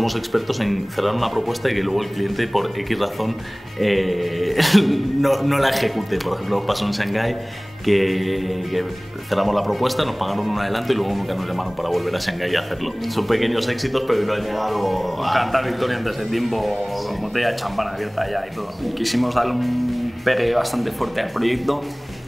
somos expertos en cerrar una propuesta y que luego el cliente por X razón eh, no, no, la ejecute. Por ejemplo, pasó en Shanghai que, cerramos la propuesta, nos pagaron un adelanto y luego nunca nos llamaron para volver a Shanghai a hacerlo. Son pequeños éxitos, pero no ha llegado a... Cantar victoria antes de tiempo, con botella de champán abierta ya y todo. Quisimos darle un pegue bastante fuerte al proyecto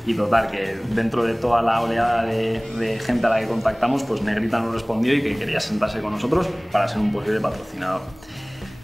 y total, que dentro de toda la oleada de, gente a la que contactamos, pues Negrita nos respondió y que quería sentarse con nosotros para ser un posible patrocinador.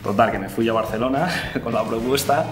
Total, que me fui a Barcelona con la propuesta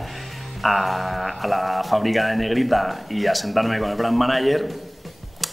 a, la fábrica de Negrita y a sentarme con el brand manager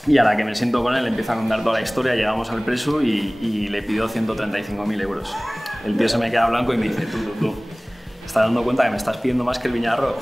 y a la que me siento con él empieza a contar toda la historia, llegamos al preso y, y le pidió 135.000 euros. El tío se me queda blanco y me dice, tú, tú, tú, estás dando cuenta que me estás pidiendo más que el Viñarro.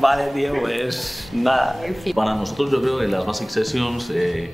vale, tío, pues nada. Para nosotros yo creo que las Basic Sessions eh,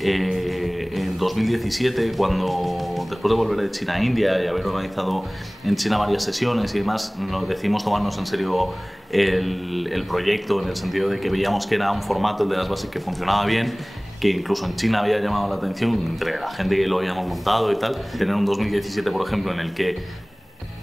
eh, en 2017, cuando después de volver de China a India y haber organizado en China varias sesiones y demás, nos decidimos tomarnos en serio el, el proyecto en el sentido de que veíamos que era un formato, el de las Basic, que funcionaba bien que incluso en China había llamado la atención entre la gente que lo habíamos montado y tal. Tener un 2017, por ejemplo, en el que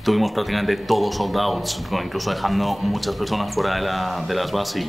tuvimos prácticamente todos sold outs, incluso dejando muchas personas fuera de, la, de las bases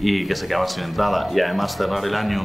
y que se quedaban sin entrada. Y además cerrar el año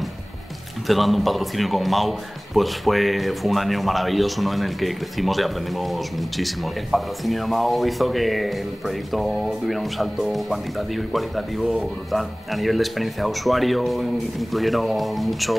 cerrando un patrocinio con Mau, pues fue, fue un año maravilloso ¿no? en el que crecimos y aprendimos muchísimo. El patrocinio de Mau hizo que el proyecto tuviera un salto cuantitativo y cualitativo brutal. A nivel de experiencia de usuario, incluyeron mucho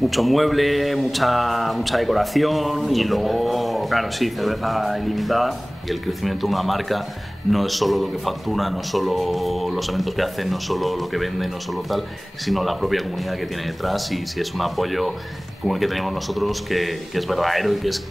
mucho mueble, mucha, mucha decoración y luego, claro, sí, cerveza ilimitada. Y el crecimiento de una marca no es solo lo que factura, no solo los eventos que hacen, no solo lo que vende, no solo tal, sino la propia comunidad que tiene detrás y si es un apoyo como el que tenemos nosotros, que, que es verdadero y que es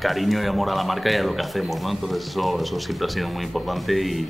cariño y amor a la marca y a lo que hacemos, ¿no? Entonces eso, eso siempre ha sido muy importante y,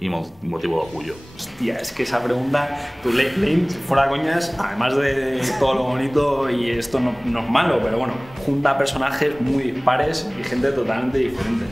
y motivo de orgullo. Hostia, es que esa pregunta, tu lane, fuera coñas, además de todo lo bonito y esto no, no es malo, pero bueno, junta personajes muy dispares y gente totalmente diferente.